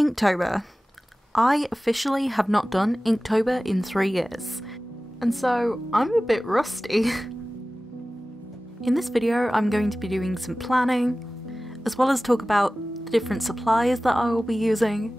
Inktober. I officially have not done Inktober in three years, and so I'm a bit rusty. in this video, I'm going to be doing some planning, as well as talk about the different supplies that I will be using,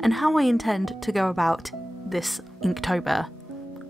and how I intend to go about this Inktober.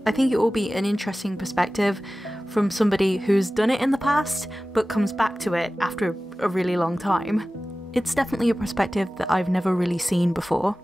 I think it will be an interesting perspective from somebody who's done it in the past but comes back to it after a really long time. It's definitely a perspective that I've never really seen before,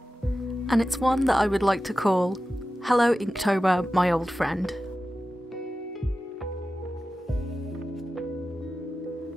and it's one that I would like to call Hello Inktober, my old friend.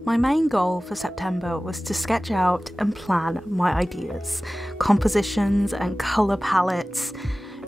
My main goal for September was to sketch out and plan my ideas, compositions and colour palettes,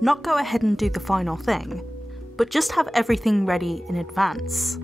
not go ahead and do the final thing, but just have everything ready in advance.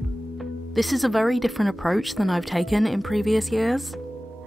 This is a very different approach than I've taken in previous years.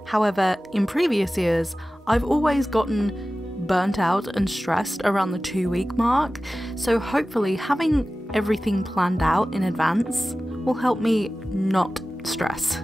However, in previous years, I've always gotten burnt out and stressed around the two week mark, so hopefully having everything planned out in advance will help me not stress.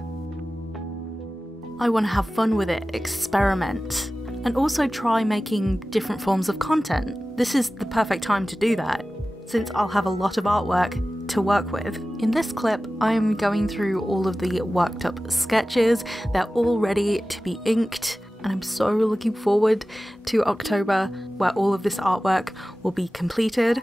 I want to have fun with it, experiment, and also try making different forms of content. This is the perfect time to do that, since I'll have a lot of artwork to work with. In this clip, I'm going through all of the worked up sketches. They're all ready to be inked and I'm so looking forward to October where all of this artwork will be completed.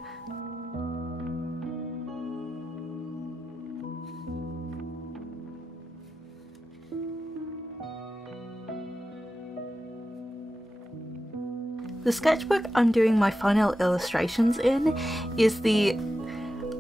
The sketchbook I'm doing my final illustrations in is the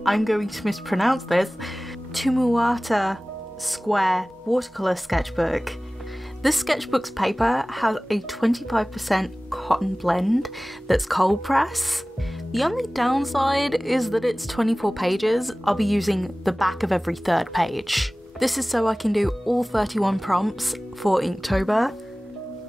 I'm going to mispronounce this, Tumuata Square watercolour sketchbook. This sketchbook's paper has a 25% cotton blend that's cold press. The only downside is that it's 24 pages. I'll be using the back of every third page. This is so I can do all 31 prompts for Inktober.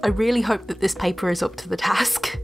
I really hope that this paper is up to the task.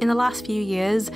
In the last few years,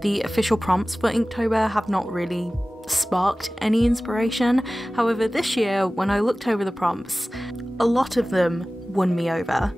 the official prompts for Inktober have not really sparked any inspiration. However, this year, when I looked over the prompts, a lot of them won me over.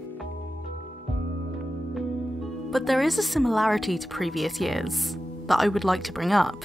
But there is a similarity to previous years that I would like to bring up.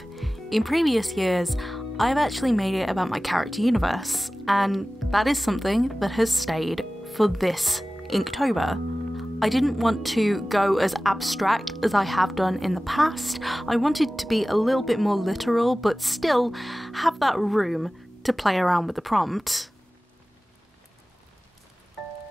In previous years, I've actually made it about my character universe, and that is something that has stayed for this Inktober. I didn't want to go as abstract as I have done in the past. I wanted to be a little bit more literal, but still have that room to play around with the prompt.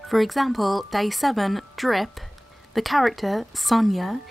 For example, day 7, Drip, the character, Sonia,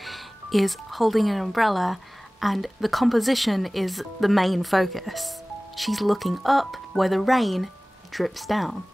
is holding an umbrella and the composition is the main focus. She's looking up where the rain drips down.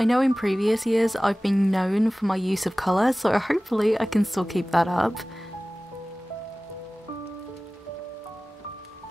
I know in previous years I've been known for my use of colour, so hopefully I can still keep that up.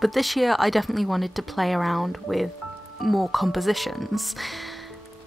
But this year I definitely wanted to play around with more compositions.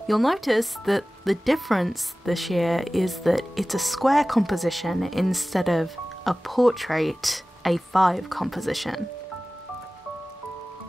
You'll notice that the difference this year is that it's a square composition instead of a portrait A5 composition.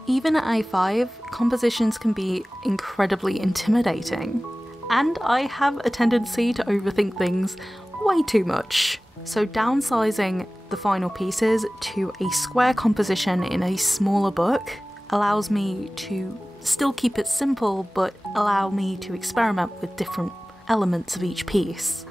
Even at A5, compositions can be incredibly intimidating and I have a tendency to overthink things way too much. So downsizing the final pieces to a square composition in a smaller book allows me to still keep it simple but allow me to experiment with different elements of each piece.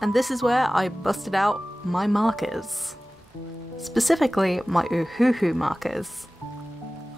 And this is where I busted out my markers. Specifically, my Ohuhu markers.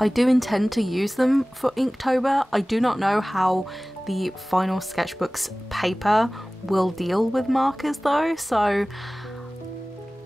I do intend to use them for Inktober. I do not know how the final sketchbook's paper will deal with markers though, so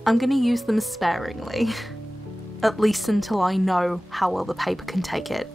I'm going to use them sparingly. At least until I know how well the paper can take it.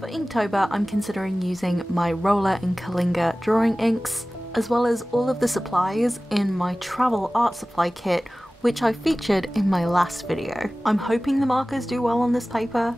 For Inktober, I'm considering using my Rohrer and Klingner drawing inks, as well as all of the supplies in my travel art supply kit which I featured in my last video. I'm hoping the markers do well on this paper,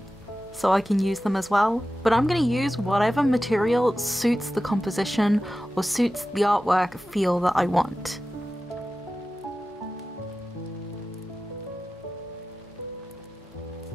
so I can use them as well, but I'm going to use whatever material suits the composition or suits the artwork feel that I want.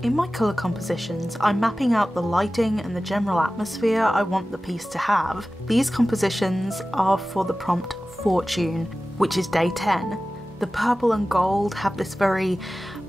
In my colour compositions, I'm mapping out the lighting and the general atmosphere I want the piece to have. These compositions are for the prompt Fortune, which is day 10. The purple and gold have this very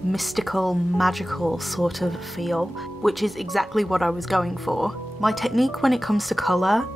mystical, magical sort of feel, which is exactly what I was going for. My technique when it comes to colour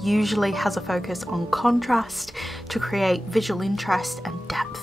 usually has a focus on contrast to create visual interest and depth.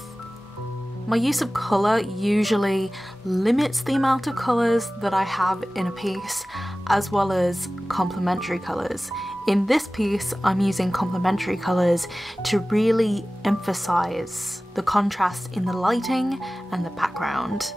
My use of colour usually limits the amount of colours that I have in a piece as well as complementary colours. In this piece I'm using complementary colours to really emphasise the contrast in the lighting and the background.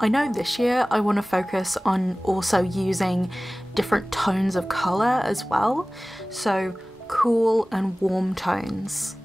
I know this year I want to focus on also using different tones of colour as well, so cool and warm tones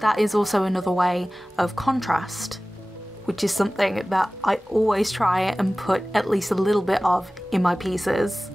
that is also another way of contrast, which is something that I always try and put at least a little bit of in my pieces.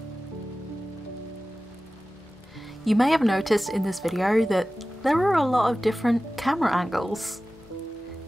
You may have noticed in this video that there are a lot of different camera angles.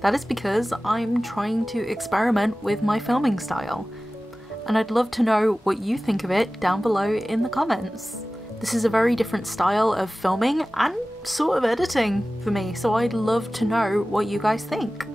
That is because I'm trying to experiment with my filming style, and I'd love to know what you think of it down below in the comments. This is a very different style of filming and sort of editing for me, so I'd love to know what you guys think.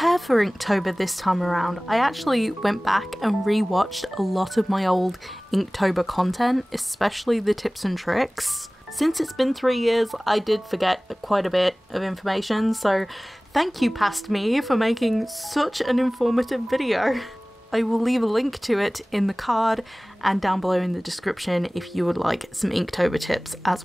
Prepare for Inktober this time around, I actually went back and rewatched a lot of my old Inktober content, especially the tips and tricks. Since it's been three years, I did forget quite a bit of information, so thank you past me for making such an informative video. I will leave a link to it in the card and down below in the description if you would like some Inktober tips as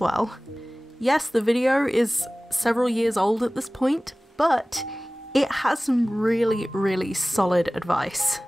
well. Yes, the video is several years old at this point, but it has some really, really solid advice.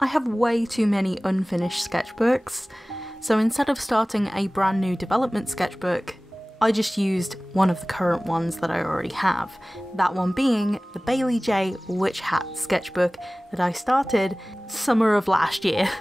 I have way too many unfinished sketchbooks, so instead of starting a brand new development sketchbook, I just used one of the current ones that I already have, that one being the Bailey J Witch Hat sketchbook that I started summer of last year.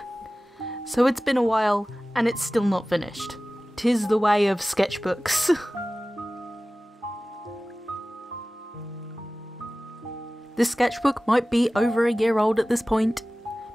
So it's been a while and it's still not finished. Tis the way of sketchbooks. this sketchbook might be over a year old at this point,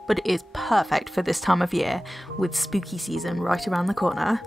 but it is perfect for this time of year, with spooky season right around the corner.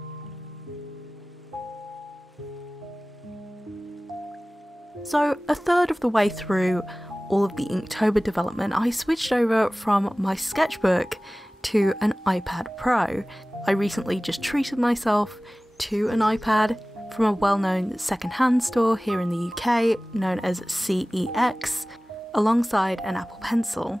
So, a third of the way through all of the Inktober development, I switched over from my sketchbook to an iPad Pro. I recently just treated myself to an iPad from a well known second-hand store here in the UK known as CEX, alongside an Apple Pencil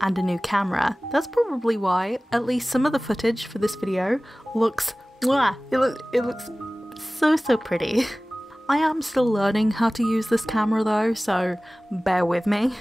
and a new camera. That's probably why at least some of the footage for this video looks mwah, it, look, it looks so so pretty. I am still learning how to use this camera though, so bear with me.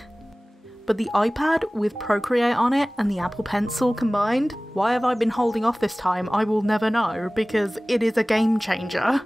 But the iPad with Procreate on it and the Apple Pencil combined, why have I been holding off this time? I will never know, because it is a game changer.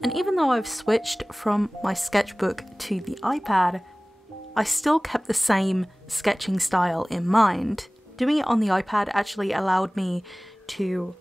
And even though I've switched from my sketchbook to the iPad, I still kept the same sketching style in mind. Doing it on the iPad actually allowed me to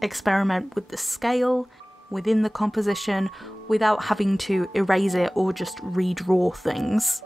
experiment with the scale within the composition without having to erase it or just redraw things.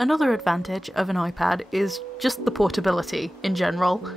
Another advantage of an iPad is just the portability in general.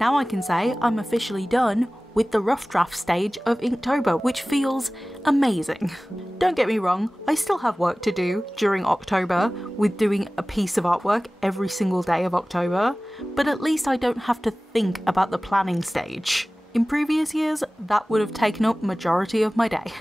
Now I can say I'm officially done with the rough draft stage of Inktober, which feels amazing. Don't get me wrong, I still have work to do during October with doing a piece of artwork every single day of October, but at least I don't have to think about the planning stage. In previous years, that would have taken up majority of my day.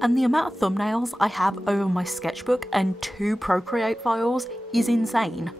And the amount of thumbnails I have over my sketchbook and two Procreate files is insane.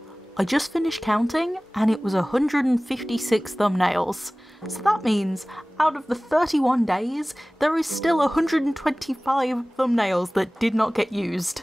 I just finished counting and it was 156 thumbnails. So that means out of the 31 days, there is still 125 thumbnails that did not get used.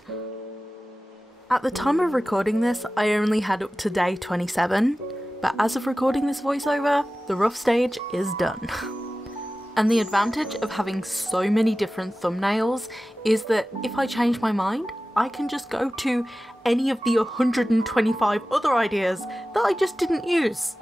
At the time of recording this, I only had up to day 27, but as of recording this voiceover, the rough stage is done. and the advantage of having so many different thumbnails is that if I change my mind, I can just go to any of the 125 other ideas that I just didn't use.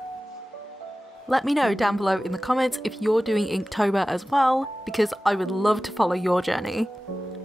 Let me know down below in the comments if you're doing Inktober as well, because I would love to follow your journey.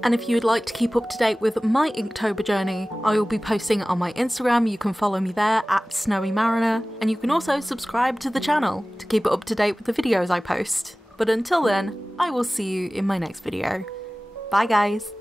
And if you would like to keep up to date with my Inktober journey, I will be posting on my Instagram. You can follow me there at Snowy Marriner, and you can also subscribe to the channel to keep up to date with the videos I post. But until then, I will see you in my next video. Bye guys!